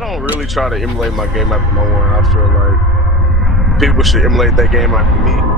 I don't really try to emulate my game after no one. I feel like people should emulate that game after me.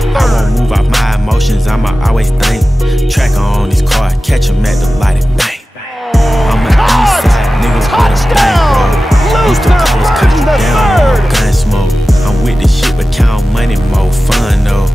The third. I won't move off my emotions, I'ma always think. Tracker on this car, catch him at the light and bang. I'm an east side nigga with a bang, Used to call us country down, gun smoke. I'm with this shit, but count money more fun though.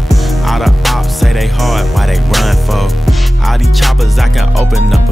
All the ops say they hard, why they run for? All these choppers, I can open up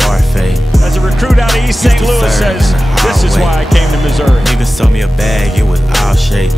parfait. As a recruit out of East St. Louis says, this is why I came to Missouri. Nigga sold me a bag, it was all shape.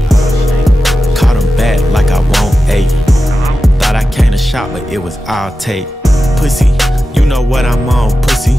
Caught him back like I won't eight. Thought I came to shop, but it was all tape. Pussy, you know what I'm on, pussy.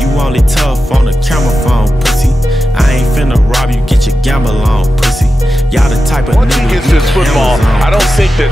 You only tough on the camera phone, pussy. I ain't finna rob you, get your gamble on, pussy. Y'all the type of Once he gets his football, I don't think that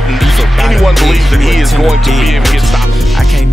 anyone believes that he is going to be able to get stopped.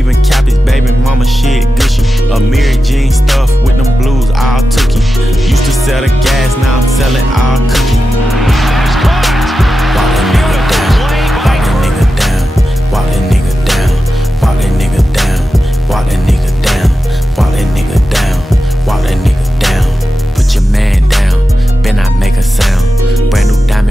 Even cap his baby mama shit gushy. A Mary Jean stuff with them blues all tookie. Used to sell the gas, now I'm selling all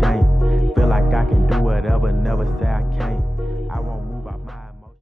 shank. Feel like I can do whatever, never say I can't.